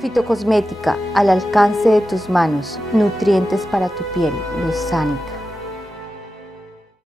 Fitocosmética al alcance de tus manos, nutrientes para tu piel, Luzánica.